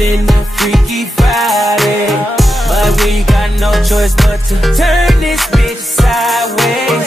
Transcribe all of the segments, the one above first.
in a Freaky Friday? But we got no choice but to turn this bitch sideways.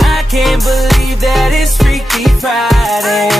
I can't believe that it's Freaky Friday.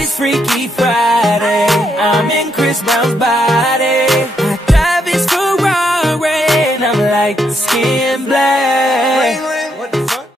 It's Freaky Friday. I'm in Chris Brown's body. I drive his Ferrari And I'm like skin black.